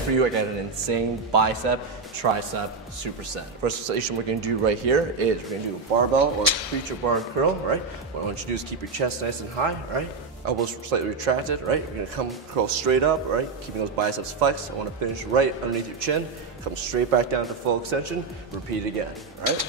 for you, I got an insane bicep, tricep, superset. First sensation we're gonna do right here is we're gonna do a barbell or preacher bar curl, right? What I want you to do is keep your chest nice and high, right? Elbows slightly retracted, right? We're gonna come curl straight up, right? Keeping those biceps flexed. I wanna finish right underneath your chin. Come straight back down to full extension. Repeat again, right?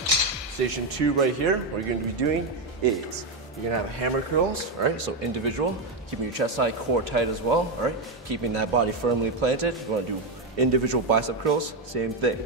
Station two right here, what you're gonna be doing is you're gonna have hammer curls, all right? So individual, keeping your chest high, core tight as well, all right? Keeping that body firmly planted. You wanna do individual bicep curls, same thing.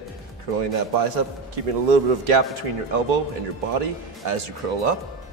Curling that bicep, keeping a little bit of gap between your elbow and your body as you curl up.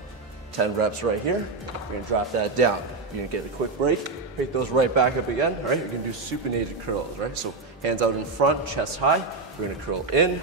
10 reps right here. You're gonna drop that down. You're gonna get a quick break, pick those right back up again, all right? You're gonna do supinated curls, right? So hands out in front, chest high. We're gonna curl in,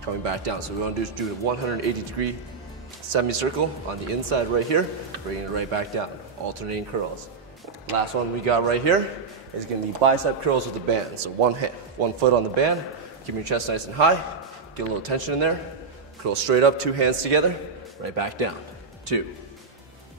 coming back down. So we wanna do do a 180 degree semicircle on the inside right here, bringing it right back down, alternating curls. Last one we got right here is gonna be bicep curls with the band. So one hand, one foot on the band, keep your chest nice and high, get a little tension in there, curl straight up, two hands together, right back down two.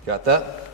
Got that?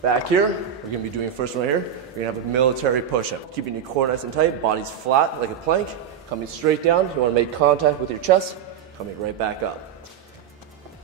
Back here, we're gonna be doing first one right here. We're gonna have a military push-up. Keeping your core nice and tight, body's flat like a plank, coming straight down. You wanna make contact with your chest, coming right back up.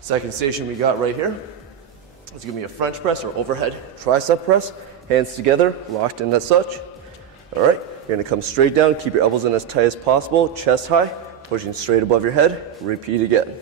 Second station we got right here is gonna be a French press or overhead tricep press. Hands together, locked in as such. All right, you're gonna come straight down, keep your elbows in as tight as possible, chest high, pushing straight above your head. Repeat again.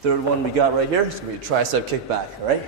Third one we got right here is gonna be a tricep kickback, all right?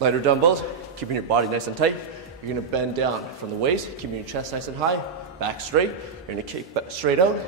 Lighter dumbbells, keeping your body nice and tight. You're gonna bend down from the waist, keeping your chest nice and high, back straight. You're gonna kick straight out,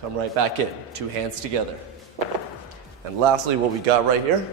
come right back in, two hands together. And lastly, what we got right here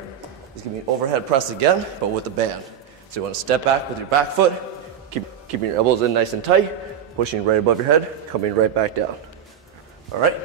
is gonna be an overhead press again, but with a band. So you wanna step back with your back foot, keep, keeping your elbows in nice and tight, pushing right above your head, coming right back down. All right,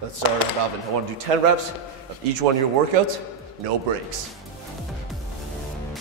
let's start on Alvin. I wanna do 10 reps of each one of your workouts, no breaks.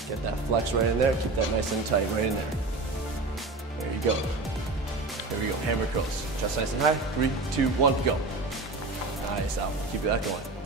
Get that flex right in there, keep that nice and tight right in there. There you go. There we go, hammer curls. Chest nice and high, three, two, one, go. Nice, out, keep that going.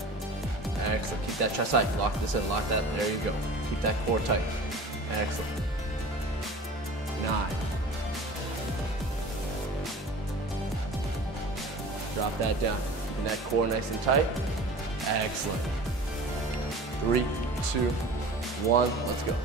Excellent, keep that chest tight. lock this in, lock that, there you go. Keep that core tight. Excellent. Nine. Drop that down, keeping that core nice and tight. Excellent. Three, two, one, let's go.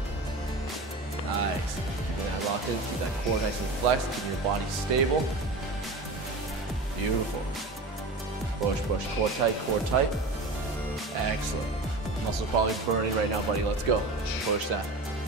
Nice. Keep that locked in, keep that core nice and flexed, keep your body stable. Beautiful. Push, push, core tight, core tight. Excellent. Muscles probably burning right now, buddy. Let's go. Push that.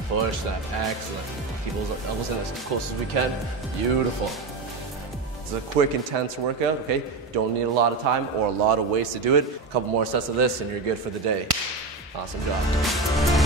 Push that. Excellent. Keep those elbows in as close as we can. Beautiful. It's a quick, intense workout, okay? Don't need a lot of time or a lot of ways to do it. A couple more sets of this and you're good for the day. Awesome job.